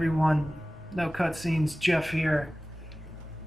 everyone? No cutscenes, Jeff here.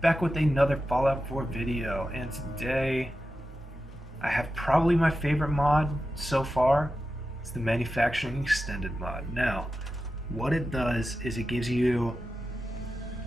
Back with another Fallout 4 video, and today I have probably my favorite mod so far. It's the Manufacturing Extended mod. Now, what it does is it gives you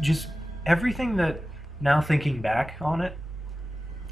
just everything that, now thinking back on it,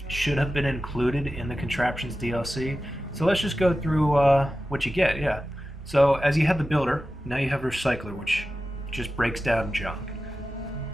should have been included in the Contraptions DLC. So let's just go through uh, what you get, yeah. So as you have the builder, now you have recycler, which just breaks down junk.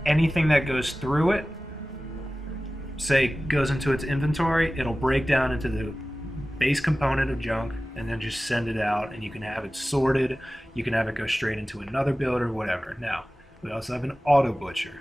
Anything that goes through it, say goes into its inventory, it'll break down into the base component of junk and then just send it out and you can have it sorted, you can have it go straight into another builder, or whatever. Now, we also have an auto butcher.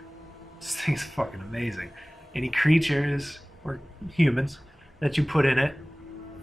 This thing's fucking amazing. Any creatures or humans that you put in it,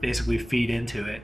basically feed into it,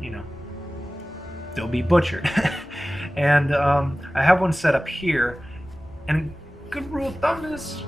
you know, they'll be butchered. and um, I have one set up here, and good rule of thumb is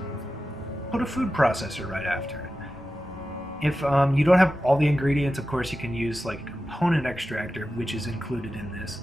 put a food processor right after it. If um, you don't have all the ingredients, of course, you can use like a component extractor, which is included in this.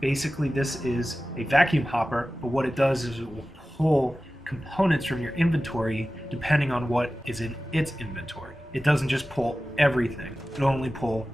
Basically, this is a vacuum hopper, but what it does is it will pull components from your inventory depending on what is in its inventory. It doesn't just pull everything. It'll only pull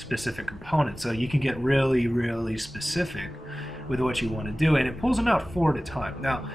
specific components. So you can get really, really specific with what you want to do, and it pulls them out four at a time. Now,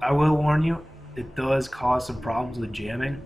I will warn you, it does cause some problems with jamming.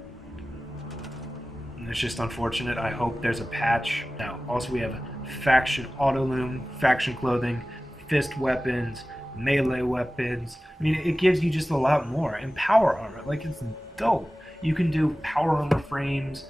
It's just unfortunate. I hope there's a patch. Now, also we have faction auto loom, faction clothing, fist weapons, melee weapons. I mean, it gives you just a lot more. And power armor, like it's dope. You can do power armor frames,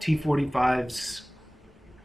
T45s,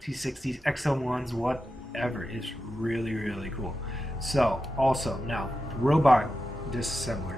T60s, X-01s, whatever. It's really, really cool. So, also, now, robot disassembler.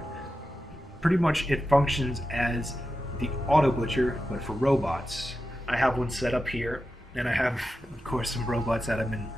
Pretty much it functions as the auto butcher, but for robots. I have one set up here, and I have, of course, some robots that I've been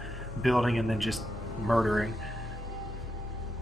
building and then just murdering.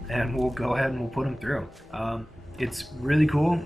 And we'll go ahead and we'll put them through. Um, it's really cool.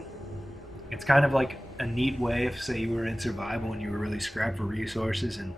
It's kind of like a neat way if, say, you were in survival and you were really scrapped for resources and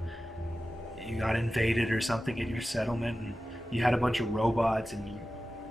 you got invaded or something at your settlement and you had a bunch of robots and you,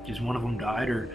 just one of them died or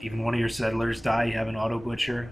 even one of your settlers die you have an auto butcher.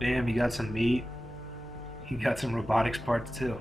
Bam you got some meat. You got some robotics parts too.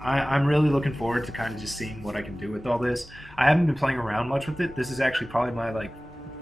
I, i'm really looking forward to kind of just seeing what i can do with all this. I haven't been playing around much with it. This is actually probably my like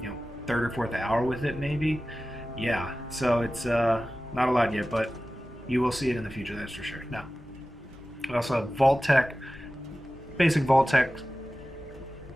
you know third or fourth hour with it maybe. Yeah so it's uh not a lot yet but you will see it in the future that's for sure. Now also Vault-Tec, basic Vault-Tec,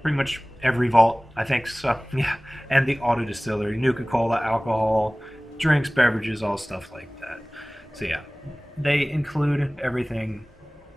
pretty much every vault, I think so. Yeah, and the auto distillery, Nuka Cola, alcohol, drinks, beverages, all stuff like that. So yeah, they include everything,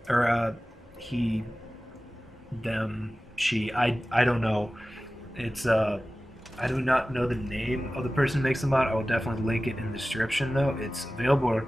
or uh, he, them, she. I I don't know. It's uh. I do not know the name of the person who makes the mod. I will definitely link it in the description though. It's available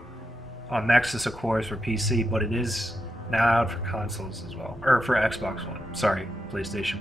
on Nexus, of course, for PC, but it is now out for consoles as well, or for Xbox One. Sorry, PlayStation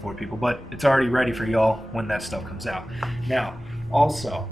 4 people, but it's already ready for y'all when that stuff comes out. Now, also,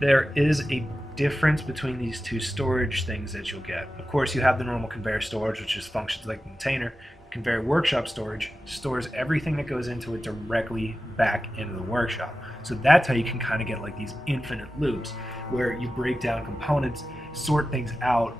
there is a difference between these two storage things that you'll get. Of course, you have the normal conveyor storage, which just functions like a container. Conveyor workshop storage stores everything that goes into it directly back into the workshop. So that's how you can kind of get like these infinite loops where you break down components, sort things out,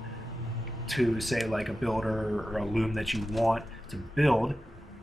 to say like a builder or a loom that you want to build,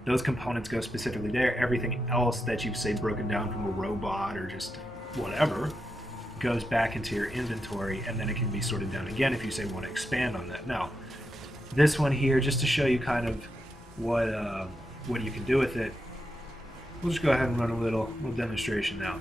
those components go specifically there. Everything else that you've say broken down from a robot or just whatever goes back into your inventory and then it can be sorted down again if you say want to expand on that. Now, this one here, just to show you kind of what uh, what you can do with it, we'll just go ahead and run a little, little demonstration now.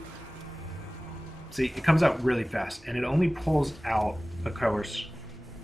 See, it comes out really fast and it only pulls out, of course,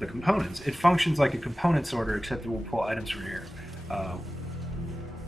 the components. It functions like a component sorter, except it will pull items from your uh,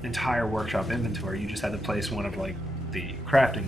entire workshop inventory. You just had to place one of like the crafting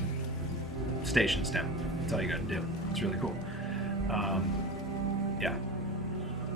stations down. That's all you got to do. It's really cool. Um, yeah.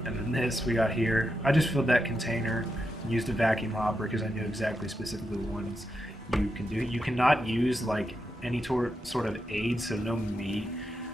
And then this we got here. I just filled that container, used a vacuum hopper because I knew exactly specifically the ones you can do. You cannot use like any sort of aid, so no meat.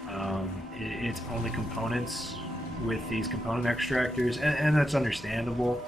Um, it, it's only components with these component extractors, and, and that's understandable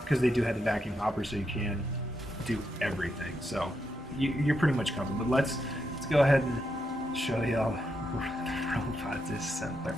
because they do have the vacuum hopper, so you can do everything. So you, you're pretty much covered. But let's let's go ahead and show y'all the robot disassembler.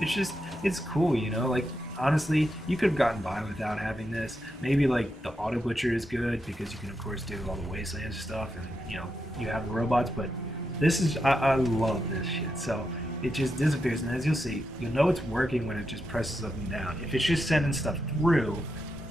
It's just it's cool, you know. Like honestly, you could have gotten by without having this. Maybe like the auto butcher is good because you can of course do all the wasteland stuff, and you know you have the robots. But this is I, I love this shit. So it just disappears, and as you'll see, you'll know it's working when it just presses up and down. If it's just sending stuff through,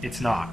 it's not.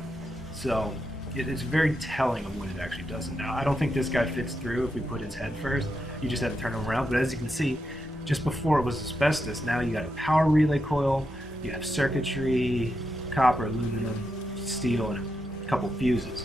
So it, it's very telling of when it actually does it. Now I don't think this guy fits through if we put his head first. You just have to turn him around. But as you can see, just before it was asbestos, now you got a power relay coil you have circuitry, copper, aluminum, steel, and a couple fuses.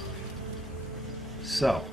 So,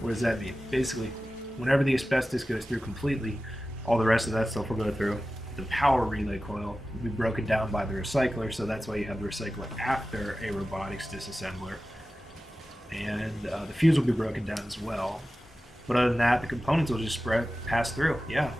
what does that mean? Basically, whenever the asbestos goes through completely, all the rest of that stuff will go through. The power relay coil will be broken down by the recycler, so that's why you have the recycler after a robotics disassembler. And uh, the fuse will be broken down as well. But other than that, the components will just spread, pass through, yeah.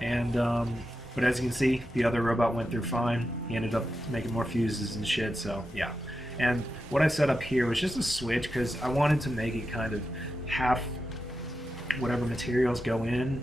And um, but as you can see, the other robot went through fine. He ended up making more fuses and shit, so yeah. And what I set up here was just a switch because I wanted to make it kind of half whatever materials go in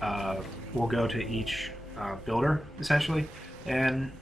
uh, will go to each uh, builder, essentially. And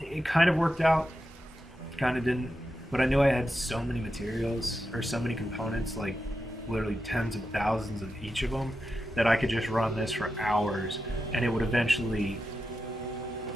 it kind of worked out, kind of didn't. But I knew I had so many materials, or so many components, like literally tens of thousands of each of them, that I could just run this for hours and it would eventually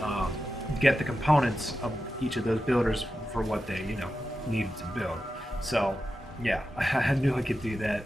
um, get the components of each of those builders for what they, you know, needed to build. So, yeah, I knew I could do that.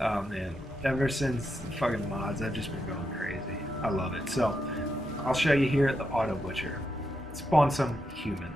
Oh man, ever since fucking mods, I've just been going crazy. I love it. So, I'll show you here at the Auto Butcher. Spawn some human.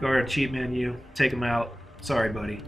Go to cheat menu, take them out. Sorry, buddy.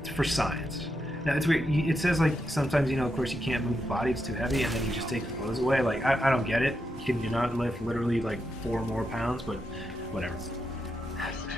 It's for science. Now it's weird. It says like sometimes you know, of course, you can't move the body; it's too heavy, and then you just take the clothes away. Like I, I don't get it. Can you not lift literally like four more pounds? But whatever.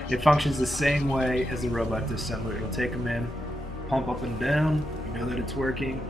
It functions the same way as the robot dissembler. It'll take them in, pump up and down. Know that it's working.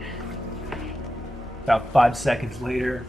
About five seconds later,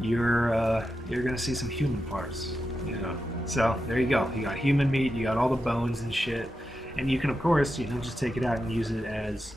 you're uh, you're gonna see some human parts. You know. So there you go. You got human meat. You got all the bones and shit. And you can, of course, you know, just take it out and use it as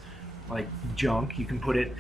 like junk. You can put it,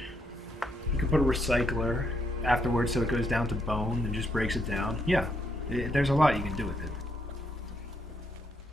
you can put a recycler afterwards so it goes down to bone and just breaks it down. Yeah, it, there's a lot you can do with it.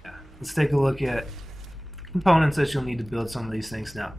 Yeah. Let's take a look at components that you'll need to build some of these things now.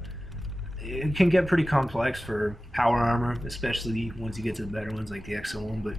It can get pretty complex for power armor, especially once you get to the better ones like the X-01, but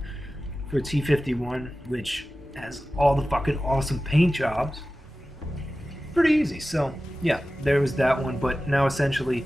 for T-51, which has all the fucking awesome paint jobs, pretty easy. So yeah, there was that one. But now essentially,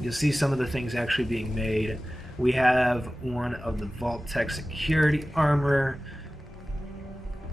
you'll see some of the things actually being made. We have one of the Vault-Tec security armor.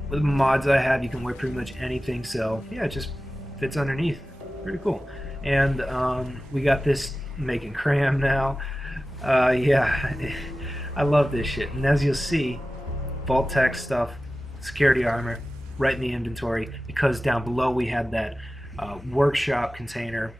With the mods I have, you can wear pretty much anything. So yeah, it just fits underneath. Pretty cool. And um, we got this making cram now. Uh, yeah, I love this shit. And as you'll see, Vault-Tec stuff, security armor, right in the inventory because down below we had that uh, workshop container,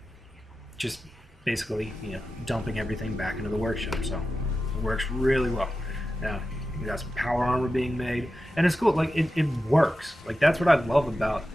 just basically you know dumping everything back into the workshop. So it works really well. Now we got some power armor being made, and it's cool. Like it, it works. Like that's what I love about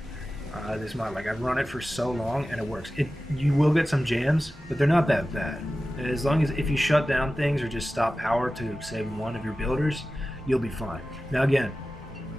uh, this mod. Like I've run it for so long, and it works. It you will get some jams, but they're not that bad. As long as if you shut down things or just stop power to save one of your builders, you'll be fine. Now again,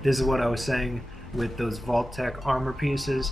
this is what I was saying with those Vault-Tec armor pieces.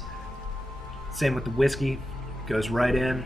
Same with the whiskey, goes right in.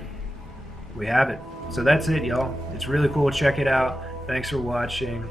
We have it. So that's it, y'all. It's really cool. Check it out. Thanks for watching.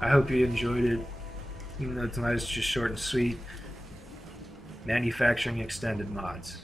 I hope you enjoyed it. Even though tonight's just short and sweet. Manufacturing extended mods.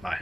Bye.